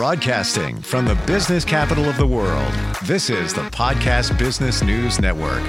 Broadcasting from the business capital of the world, this is the Podcast Business News Network.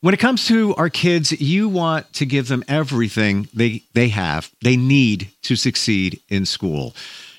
When it comes to our kids, you want to give them everything they, they have, they need to succeed in school.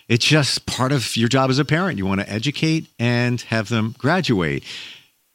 It's just part of your job as a parent. You want to educate and have them graduate.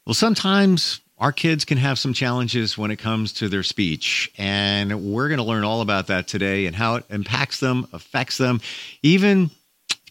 Well, sometimes our kids can have some challenges when it comes to their speech. And we're going to learn all about that today and how it impacts them, affects them, even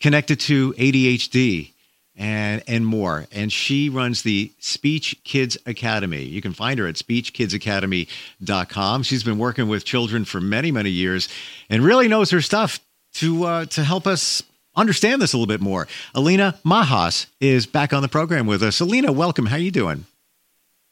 connected to ADHD and and more. And she runs the Speech Kids Academy. You can find her at speechkidsacademy.com. She's been working with children for many, many years and really knows her stuff to uh, to help us understand this a little bit more. Alina Majas is back on the program with us. Alina, welcome. How are you doing?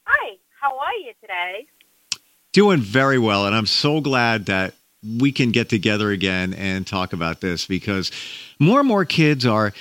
Hi. How are you today? Doing very well, and I'm so glad that we can get together again and talk about this because more and more kids are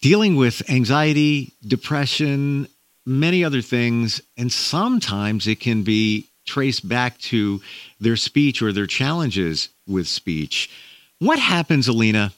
dealing with anxiety, depression, many other things, and sometimes it can be traced back to their speech or their challenges with speech. What happens, Alina,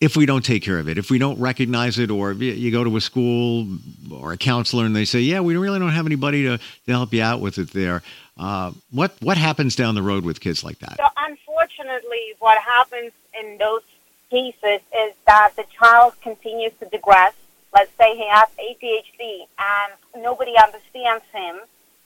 if we don't take care of it, if we don't recognize it, or you go to a school or a counselor and they say, "Yeah, we really don't have anybody to, to help you out with it there," uh, what what happens down the road with kids like that? So, unfortunately, what happens in those cases is that the child continues to digress. Let's say he has ADHD and nobody understands him,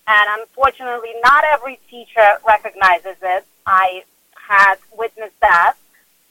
and unfortunately, not every teacher recognizes it. I had witnessed that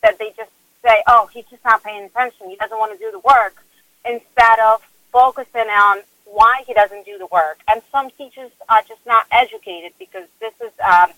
that they just say, oh, he's just not paying attention. He doesn't want to do the work, instead of focusing on why he doesn't do the work. And some teachers are just not educated because this is um, a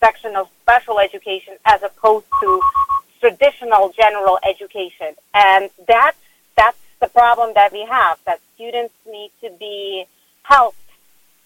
section of special education as opposed to traditional general education. And that's, that's the problem that we have, that students need to be helped.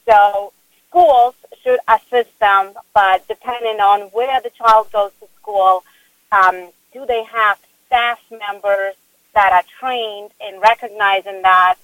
So schools should assist them, but depending on where the child goes to school, um, do they have staff members that are trained in recognizing that?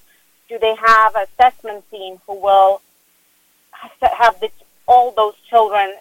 Do they have assessment team who will have the, all those children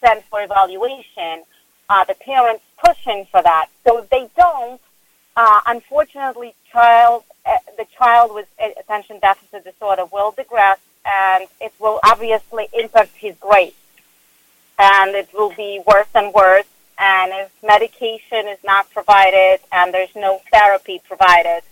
sent for evaluation? Uh, the parents pushing for that. So if they don't, uh, unfortunately, child uh, the child with attention deficit disorder will digress, and it will obviously impact his grades, and it will be worse and worse and if medication is not provided and there's no therapy provided,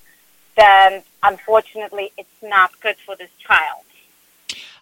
then unfortunately it's not good for this child.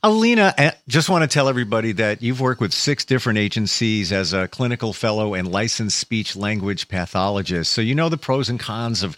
Alina, I just want to tell everybody that you've worked with six different agencies as a clinical fellow and licensed speech language pathologist. So you know the pros and cons of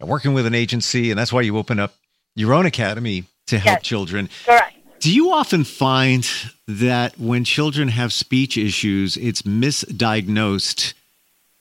working with an agency, and that's why you open up your own academy to help yes, children. Correct. Do you often find that when children have speech issues, it's misdiagnosed?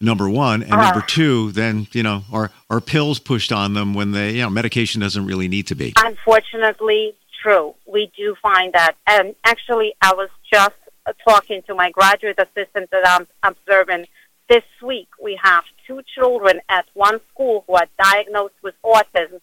Number one, and uh, number two, then you know, are are pills pushed on them when they, you know, medication doesn't really need to be. Unfortunately, true. We do find that, and actually, I was just talking to my graduate assistant that I'm observing this week. We have two children at one school who are diagnosed with autism,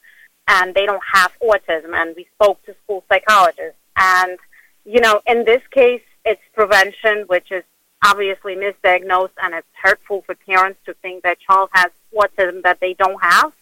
and they don't have autism. And we spoke to school psychologists and, you know, in this case, it's prevention, which is obviously misdiagnosed and it's hurtful for parents to think their child has autism that they don't have.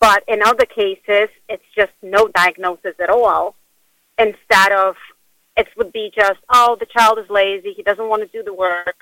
But in other cases, it's just no diagnosis at all. Instead of it would be just, oh, the child is lazy, he doesn't want to do the work.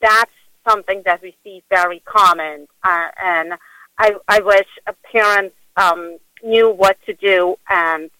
That's something that we see very common. Uh, and I, I wish parents um, knew what to do and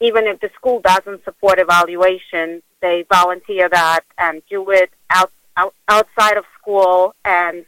even if the school doesn't support evaluation, they volunteer that and do it out, out, outside of school and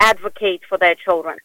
advocate for their children.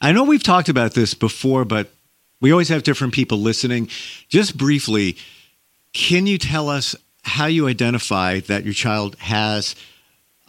I know we've talked about this before, but we always have different people listening. Just briefly, can you tell us how you identify that your child has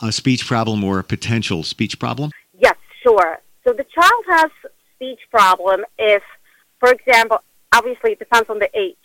a speech problem or a potential speech problem? Yes, sure. So the child has speech problem if, for example, obviously it depends on the age.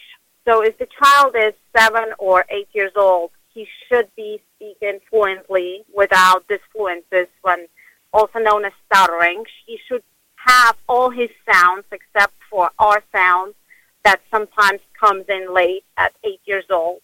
So if the child is seven or eight years old, he should be speaking fluently without disfluences, when also known as stuttering. He should have all his sounds except for R sounds that sometimes comes in late at eight years old.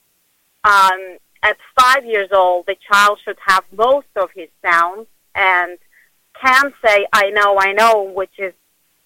Um, at five years old, the child should have most of his sounds and can say "I know, I know," which is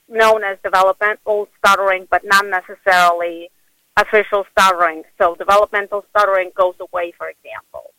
known as developmental stuttering, but not necessarily official stuttering. So developmental stuttering goes away, for example.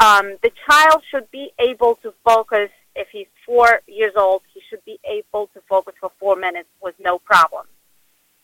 Um, the child should be able to focus. If he's four years old, he should be able to focus for four minutes with no problem.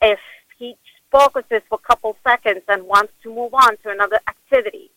If he focuses for a couple seconds and wants to move on to another activity,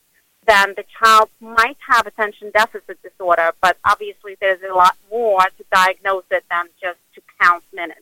then the child might have attention deficit disorder, but obviously there's a lot more to diagnose it than just to count minutes.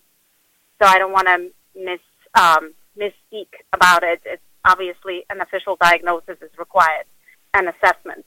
So I don't want to miss um, misspeak about it. It's obviously an official diagnosis is required and assessment.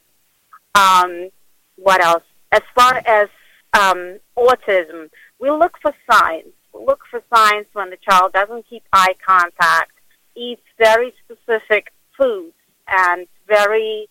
Um, what else? As far as um, autism, we look for signs. We look for signs when the child doesn't keep eye contact, eats very specific foods, and very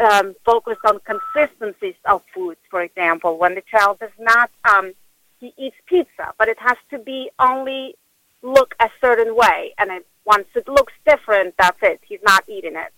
um, focused on consistencies of foods. For example, when the child does not, um, he eats pizza, but it has to be only look a certain way, and it, once it looks different, that's it. He's not eating it.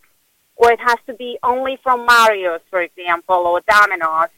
Or it has to be only from Mario's, for example, or Domino's.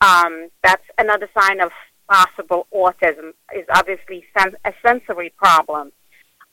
Um, that's another sign of possible autism. Is obviously sen- a sensory problem.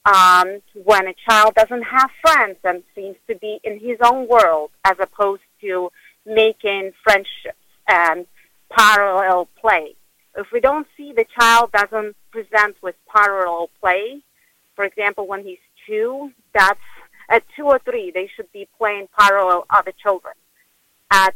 Um, when a child doesn't have friends and seems to be in his own world, as opposed to making friendships and parallel play. If we don't see the child doesn't present with parallel play, for example, when he's two, that's at two or three, they should be playing parallel other children. At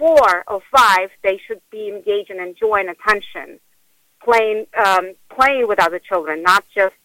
four or five, they should be engaged and enjoying attention, playing um, playing with other children, not just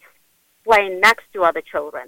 playing next to other children.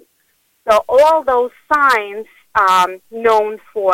So all those signs um, known for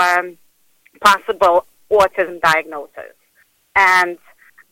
possible autism diagnosis, and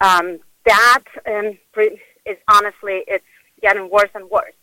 um, that um, is honestly it's getting worse and worse.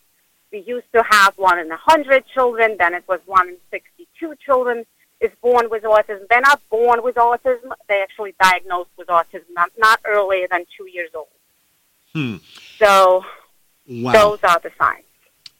We used to have one in a hundred children, then it was one in sixty-two children is born with autism. They're not born with autism; they actually diagnosed with autism not, not earlier than two years old. Hmm. So Wow. those are the signs.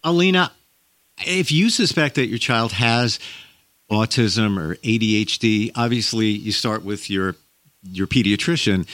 Alina, if you suspect that your child has autism or ADHD, obviously you start with your your pediatrician.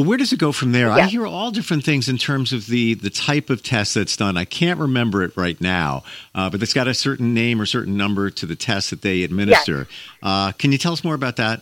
But where does it go from there? I hear all different things in terms of the the type of test that's done. I can't remember it right now, uh, but it's got a certain name or certain number to the test that they administer. Uh, can you tell us more about that?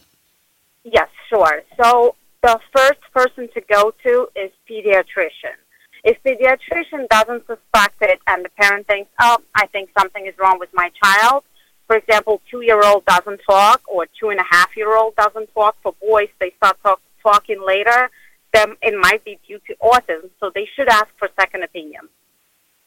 Yes, sure. So the first person to go to is pediatrician. If pediatrician doesn't suspect it and the parent thinks, oh, I think something is wrong with my child, for example, two-year-old doesn't talk or two and a half-year-old doesn't talk. For boys, they start talk, talking later. Then it might be due to autism, so they should ask for second opinion.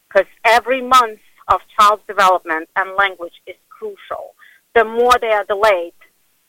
Because every month of child's development and language is crucial. The more they are delayed,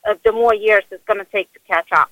uh, the more years it's going to take to catch up.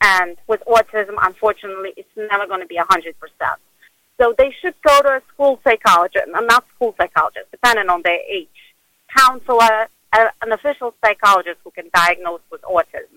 And with autism, unfortunately, it's never going to be 100%. So they should go to a school psychologist, not school psychologist, depending on their age, counselor, a, an official psychologist who can diagnose with autism.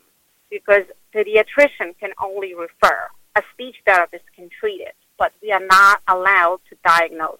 Because pediatrician can only refer. A speech therapist can treat it, but we are not allowed to diagnose.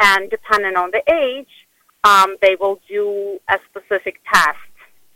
And depending on the age, um, they will do a specific test.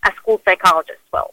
A school psychologist will,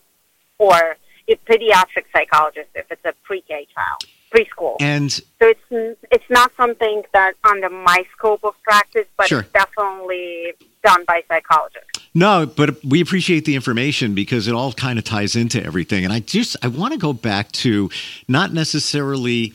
or a pediatric psychologist if it's a pre-K child, preschool. And So it's it's not something that under my scope of practice, but Sure. it's definitely done by psychologists. No, but we appreciate the information because it all kind of ties into everything. And I just I want to go back to not necessarily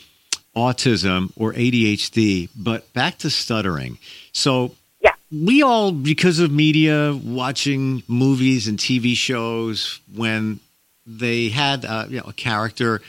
autism or ADHD, but back to stuttering. So Yeah. we all because of media watching movies and TV shows when they had uh, you know a character ha-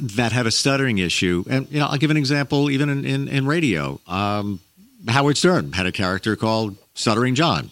that had a stuttering issue and you know I'll give an example even in in, in radio um, Howard Stern had a character called Stuttering John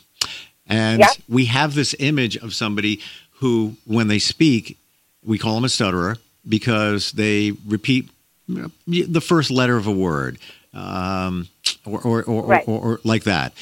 and we have this image of somebody who, when they speak, we call them a stutterer because they repeat the first letter of a word, um, or, or, or, Right. or, or like that.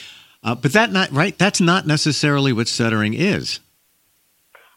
Uh, but that not right. That's not necessarily what stuttering is.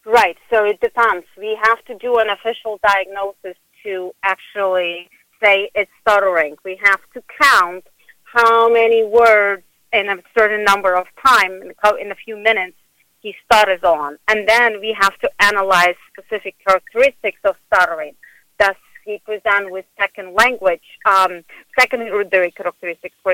Right. So it depends. We have to do an official diagnosis to actually say it's stuttering. We have to count how many words in a certain number of time in a, few minutes he stutters on, and then we have to analyze specific characteristics of stuttering. Does he present with second language, um, secondary characteristics, for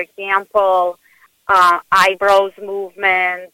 example, uh, eyebrows movement,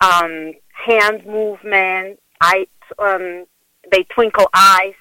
um, hand movement, um, they twinkle eyes.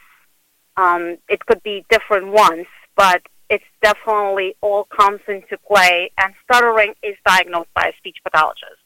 Um, it could be different ones, but it's definitely all comes into play, and stuttering is diagnosed by a speech pathologist.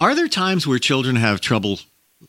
Are there times where children have trouble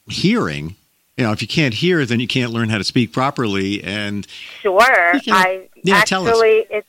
hearing? You know, if you can't hear, then you can't learn how to speak properly. And sure, I yeah, actually it's.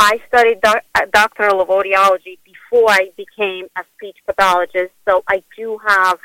I studied doc- uh, doctoral of audiology before I became a speech pathologist, so I do have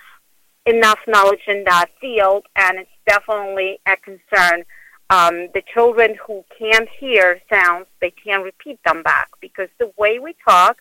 enough knowledge in that field, and it's definitely a concern. Um, the children who can't hear sounds, they can't repeat them back because the way we talk,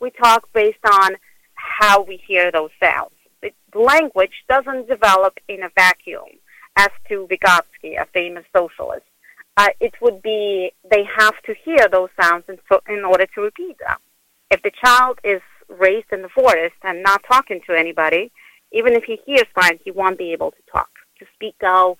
we talk based on how we hear those sounds. The language doesn't develop in a vacuum, as to Vygotsky, a famous socialist. Uh, it would be they have to hear those sounds in, so, in order to repeat them. If the child is raised in the forest and not talking to anybody, even if he hears fine, he won't be able to talk, to speak out.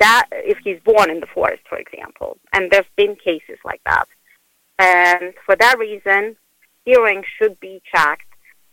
That if he's born in the forest, for example, and there's been cases like that. And for that reason, hearing should be checked.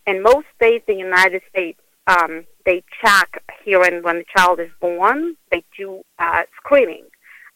In most states in the United States, um, they check hearing when the child is born. They do uh, screening,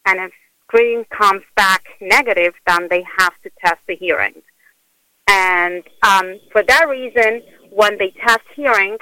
and if screening comes back negative, then they have to test the hearing. And um, for that reason, when they test hearing,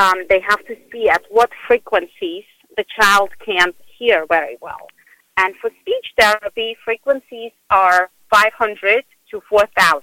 um, they have to see at what frequencies the child can't hear very well. And for speech therapy, frequencies are 500 to 4,000.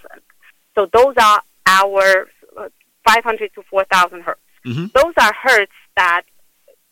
So those are our uh, 500 to 4,000 hertz. Mm-hmm. Those are hertz that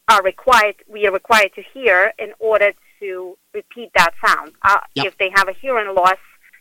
are required. We are required to hear in order to repeat that sound. Uh, yep. If they have a hearing loss,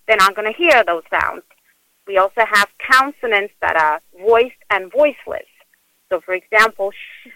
they're not going to hear those sounds. We also have consonants that are voiced and voiceless. So, for example, sh,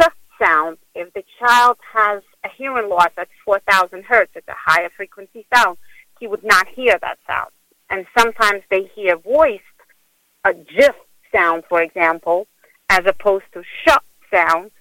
sh sound, if the child has a hearing loss at 4,000 hertz, it's a higher frequency sound, he would not hear that sound. And sometimes they hear voiced, a jif sound, for example, as opposed to sh sounds.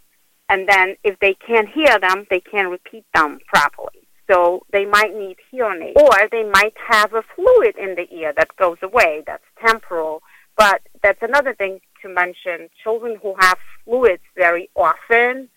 And then if they can't hear them, they can't repeat them properly. So they might need hearing aid. Or they might have a fluid in the ear that goes away. That's temporal. But that's another thing to mention. Children who have fluids very often,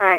uh,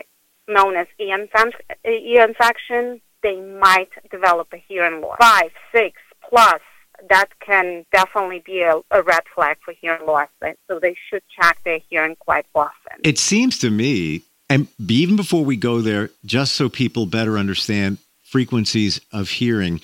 known as ear, infection, they might develop a hearing loss. Five, six plus, that can definitely be a, a red flag for hearing loss. So they should check their hearing quite often. It seems to me, and even before we go there, just so people better understand frequencies of hearing,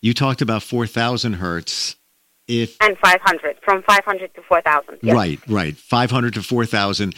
you talked about 4,000 hertz if and 500 from 500 to 4000 yes. right right. 500 to 4000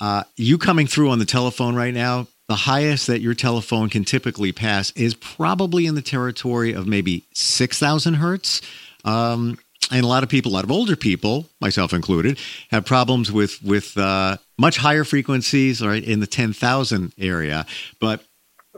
uh, you coming through on the telephone right now the highest that your telephone can typically pass is probably in the territory of maybe 6000 hertz. Um, and a lot of people a lot of older people myself included have problems with with uh, much higher frequencies right in the 10000 area. But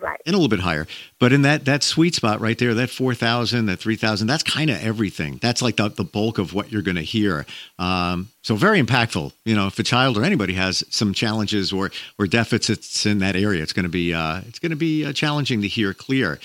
Right. And a little bit higher. But in that that sweet spot right there, that 4,000, that 3,000, that's kind of everything. That's like the, the bulk of what you're going to hear. Um, so very impactful. You know, if a child or anybody has some challenges or or deficits in that area, it's going to be uh, it's going to be uh, challenging to hear clear.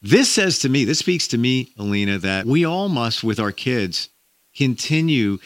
This says to me, this speaks to me, Alina, that we all must, with our kids, continue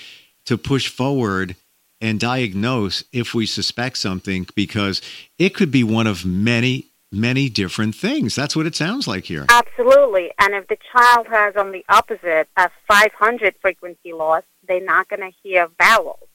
to push forward and diagnose if we suspect something because it could be one of many many different things. That's what it sounds like here. Absolutely. And if the child has on the opposite a 500 frequency loss, they're not going to hear vowels.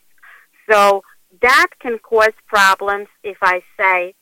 So that can cause problems if I say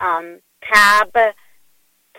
um, cab,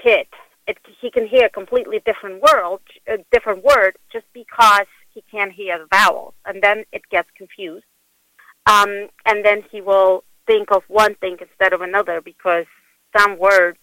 kit. It, he can hear a completely different word, a different word, just because he can't hear the vowels, and then it gets confused. Um, and then he will think of one thing instead of another because some words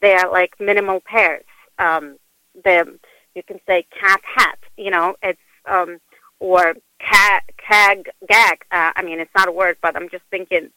they are like minimal pairs. Um, the you can say cat hat. You know, it's um, or cat cag gag. Uh, I mean, it's not a word, but I'm just thinking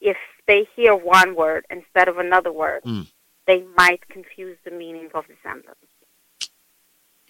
if they hear one word instead of another word, mm. they might confuse the meaning of the sentence.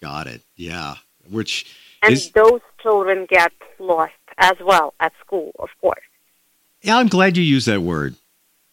Got it. Yeah. Which and is... those children get lost as well at school, of course. Yeah, I'm glad you used that word,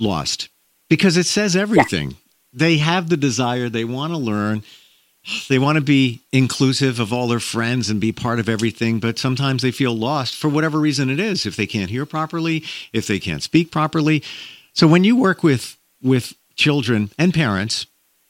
lost because it says everything. they have the desire, they want to learn, they want to be inclusive of all their friends and be part of everything, but sometimes they feel lost for whatever reason it is, if they can't hear properly, if they can't speak properly. So when you work with with children and parents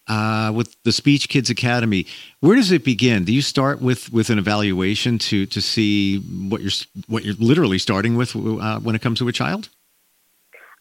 uh, with the Speech Kids Academy, where does it begin? Do you start with with an evaluation to to see what you're what you're literally starting with uh, when it comes to a child?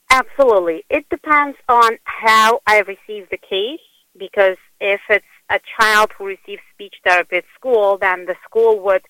Absolutely, it depends on how I receive the case. Because if it's a child who receives speech therapy at school, then the school would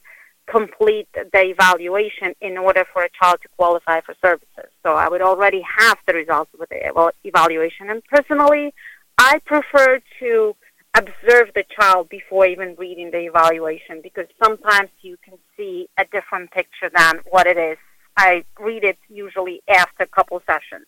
complete the evaluation in order for a child to qualify for services. So I would already have the results of the evaluation. And personally, I prefer to observe the child before even reading the evaluation because sometimes you can see a different picture than what it is. I read it usually after a couple sessions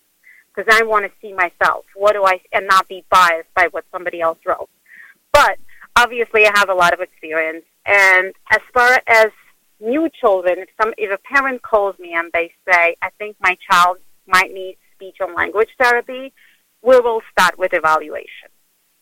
because I want to see myself. What do I, and not be biased by what somebody else wrote. But obviously, I have a lot of experience. And as far as new children, if some if a parent calls me and they say, "I think my child might need speech and language therapy," we will start with evaluation.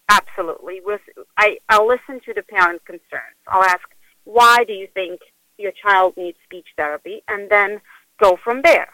Absolutely, with I I'll listen to the parent concerns. I'll ask, "Why do you think your child needs speech therapy?" and then go from there.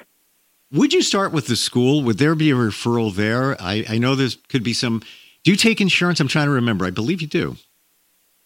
Would you start with the school? Would there be a referral there? I, I know there could be some. Do you take insurance? I'm trying to remember. I believe you do.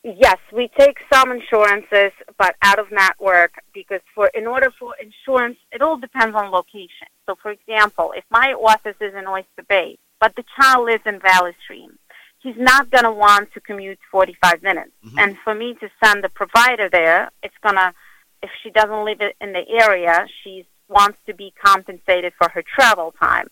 Yes, we take some insurances, but out of network because for in order for insurance, it all depends on location. So, for example, if my office is in Oyster Bay, but the child lives in Valley Stream, he's not going to want to commute 45 minutes. Mm-hmm. And for me to send the provider there, it's going to, if she doesn't live in the area, she wants to be compensated for her travel time.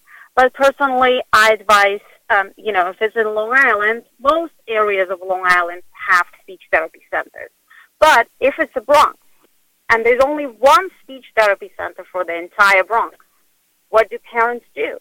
But personally, I advise um, you know, if it's in Long Island, most areas of Long Island have speech therapy centers. But if it's the Bronx, and there's only one speech therapy center for the entire Bronx, what do parents do?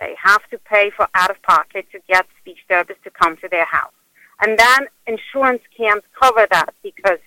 They have to pay for out of pocket to get speech therapists to come to their house. And then insurance can't cover that because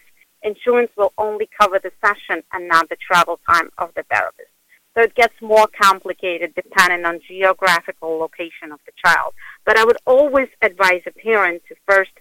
insurance will only cover the session and not the travel time of the therapist. So it gets more complicated depending on geographical location of the child. But I would always advise a parent to first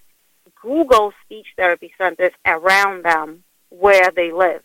Google speech therapy centers around them where they live.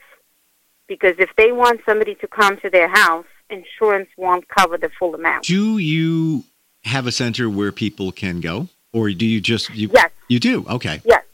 Because if they want somebody to come to their house, insurance won't cover the full amount. Do you have a center where people can go? Or do you just you Yes. You do? Okay. Yes.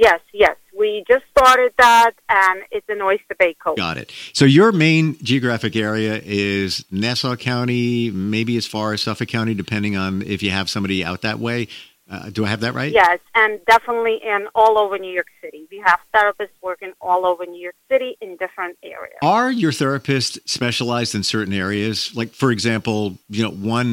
Yes, yes. We just started that, and it's in Oyster Bay Cove. Got it. So your main geographic area is Nassau County, maybe as far as Suffolk County, depending on if you have somebody out that way. Uh, do I have that right? Yes, and definitely in all over New York City. We have therapists working all over New York City in different areas. Are your therapists specialized in certain areas? Like, for example, you know, one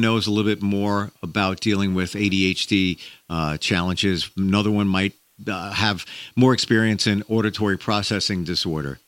knows a little bit more about dealing with ADHD uh, challenges. Another one might uh, have more experience in auditory processing disorder?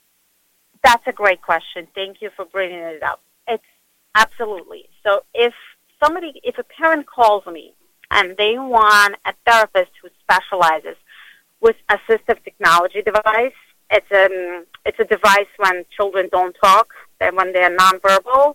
That's a great question. Thank you for bringing it up. It's absolutely. So if somebody, if a parent calls me and they want a therapist who specializes with assistive technology device, it's a, um, it's a device when children don't talk, and when they're nonverbal,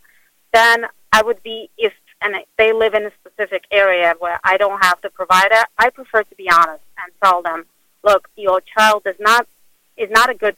then I would be, if and they live in a specific area where I don't have the provider, I prefer to be honest and tell them, look, your child is not is not a good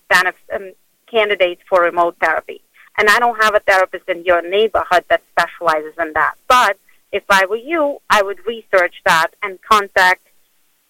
um, candidate for remote therapy, and I don't have a therapist in your neighborhood that specializes in that. But if I were you, I would research that and contact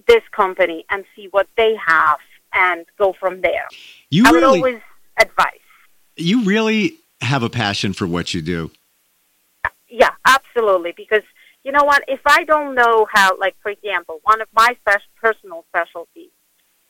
this company and see what they have and go from there. You I would really, always advise. You really have a passion for what you do. Yeah, absolutely. Because you know what? If I don't know how, like for example, one of my spe- personal specialties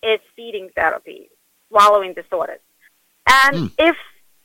is feeding therapy, swallowing disorders, and mm. if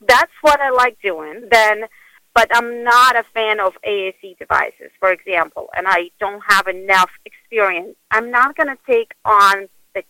that's what I like doing, then. But I'm not a fan of AAC devices, for example, and I don't have enough experience. I'm not going to take on the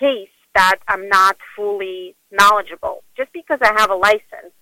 case that I'm not fully knowledgeable. Just because I have a license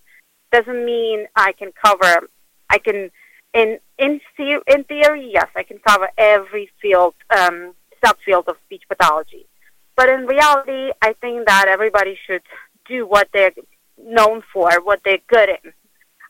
doesn't mean I can cover. I can in in in theory, yes, I can cover every field um, subfield of speech pathology. But in reality, I think that everybody should do what they're known for, what they're good in.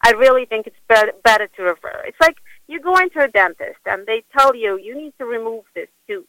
I really think it's better, better to refer. It's like you go into a dentist and they tell you you need to remove this tooth,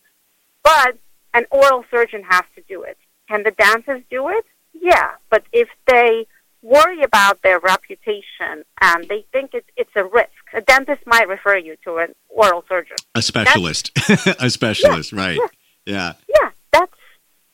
but an oral surgeon has to do it. Can the dentist do it? Yeah, but if they worry about their reputation and they think it's, it's a risk, a dentist might refer you to an oral surgeon. A specialist. a specialist, yeah, right. Yeah. yeah. Yeah, that's,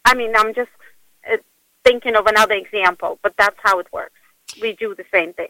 I mean, I'm just uh, thinking of another example, but that's how it works. We do the same thing.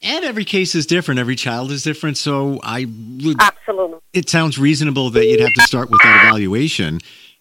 And every case is different. Every child is different. So I would. Absolutely. It sounds reasonable that you'd have to start with that evaluation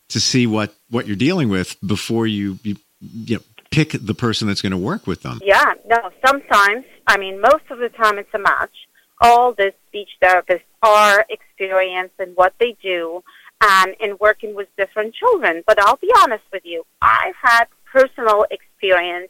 to see what, what you're dealing with before you, you, you know, pick the person that's going to work with them. Yeah, no, sometimes, I mean, most of the time it's a match. All the speech therapists are experienced in what they do and in working with different children. But I'll be honest with you, I've had personal experience.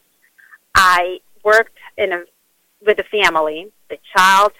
I worked in a, with a family. The child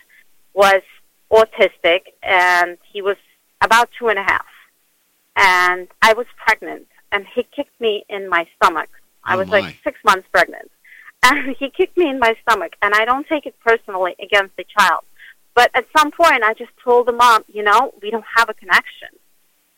was autistic and he was about two and a half. And I was pregnant and he kicked me in my stomach I oh was my. like six months pregnant. And he kicked me in my stomach, and I don't take it personally against the child. But at some point, I just told the mom, you know, we don't have a connection.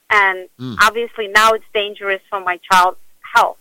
And mm. obviously now it's dangerous for my child's health.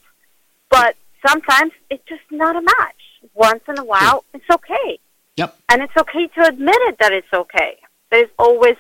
But sometimes it's just not a match. Once in a while, it's okay. Yep. And it's okay to admit it that it's okay. There's always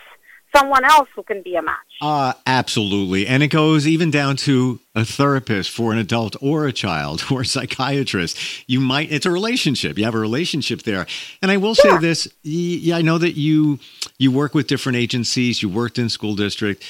someone else who can be a match. Uh, absolutely. And it goes even down to a therapist for an adult or a child or a psychiatrist. You might, it's a relationship. You have a relationship there. And I will say this. Yeah, I know that you, you work with different agencies. You worked in school district.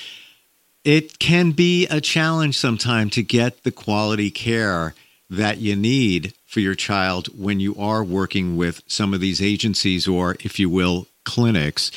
It can be a challenge sometime to get the quality care that you need for your child when you are working with some of these agencies or, if you will, clinics.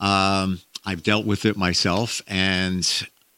Um, I've dealt with it myself, and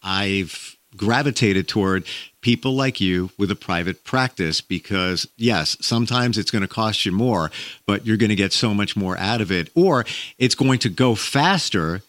I've gravitated toward people like you with a private practice because yes sometimes it's going to cost you more but you're going to get so much more out of it or it's going to go faster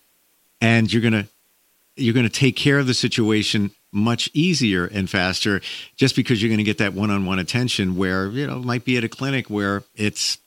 and you're going to you're going to take care of the situation much easier and faster just because you're going to get that one-on-one attention where you know might be at a clinic where it's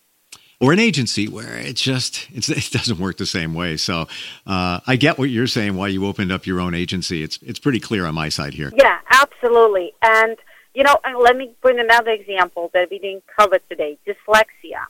or an agency where it just it's, it doesn't work the same way. So uh, I get what you're saying. Why you opened up your own agency? It's it's pretty clear on my side here. Yeah, absolutely. And you know, let me bring another example that we didn't cover today: dyslexia.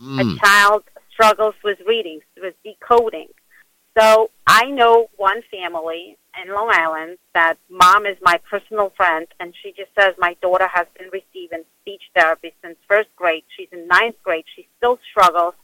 Mm. A child struggles with reading, with decoding. So I know one family in Long Island that mom is my personal friend, and she just says my daughter has been receiving speech therapy since first grade. She's in ninth grade. She still struggles.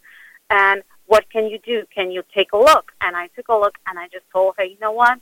And what can you do? Can you take a look? And I took a look, and I just told her, you know what?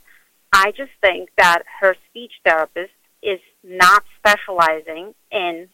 I just think that her speech therapist is not specializing in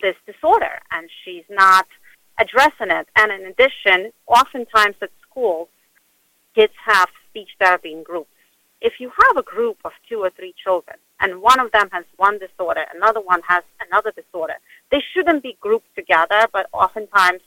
this disorder, and she's not addressing it. And in addition, oftentimes at schools, kids have speech therapy in groups. If you have a group of two or three children and one of them has one disorder, another one has another disorder, they shouldn't be grouped together, but oftentimes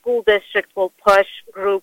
school districts will push group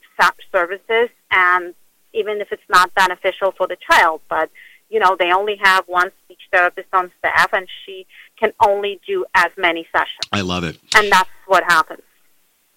services and even if it's not beneficial for the child, but you know, they only have one speech therapist on staff and she can only do as many sessions. I love it. And that's what happens.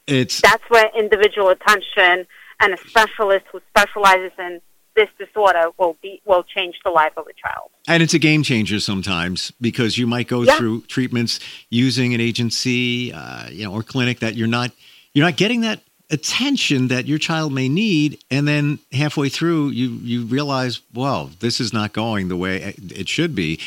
It's that's where individual attention and a specialist who specializes in this disorder will be will change the life of a child. And it's a game changer sometimes because you might go yeah. through treatments using an agency, uh, you know, or clinic that you're not you're not getting that attention that your child may need and then halfway through you you realize well this is not going the way it should be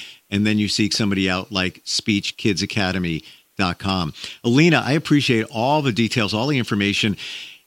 and then you seek somebody out like speechkidsacademy.com alina i appreciate all the details all the information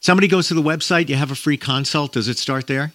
Somebody goes to the website, you have a free consult. Does it start there?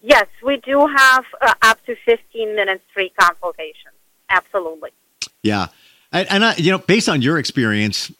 Yes, we do have uh, up to 15 minutes free consultation. Absolutely. Yeah. And, and I, you know, based on your experience,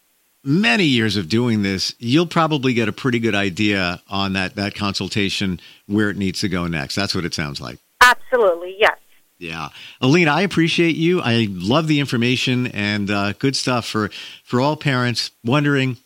many years of doing this, you'll probably get a pretty good idea on that, that consultation where it needs to go next. That's what it sounds like. Absolutely. Yes. Yeah, Alina, I appreciate you. I love the information and uh, good stuff for for all parents wondering: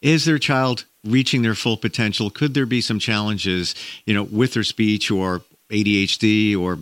Is their child reaching their full potential? Could there be some challenges, you know, with their speech or ADHD or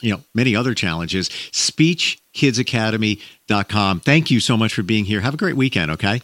you know many other challenges speechkidsacademy.com thank you so much for being here have a great weekend okay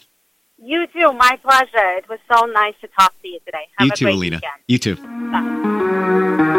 You too. My pleasure. It was so nice to talk to you today. Have you a too, great Alina. weekend. You too. Bye.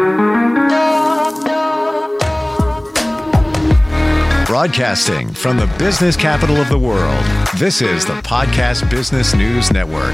Broadcasting from the business capital of the world, this is the Podcast Business News Network.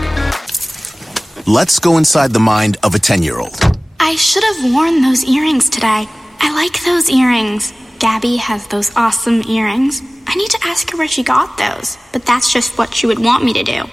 Let's go inside the mind of a 10 year old. I should have worn those earrings today. I like those earrings. Gabby has those awesome earrings. I need to ask her where she got those, but that's just what she would want me to do.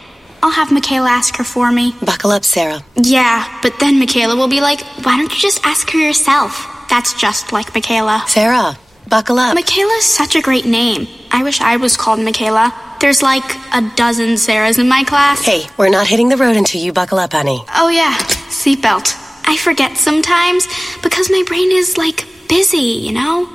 I'll have Michaela ask her for me. Buckle up, Sarah. Yeah, but then Michaela will be like, why don't you just ask her yourself? That's just like Michaela. Sarah, buckle up. Michaela's such a great name. I wish I was called Michaela. There's like a dozen Sarahs in my class. hey, we're not hitting the road until you buckle up, honey. Oh, yeah, seatbelt. I forget sometimes because my brain is like busy, you know?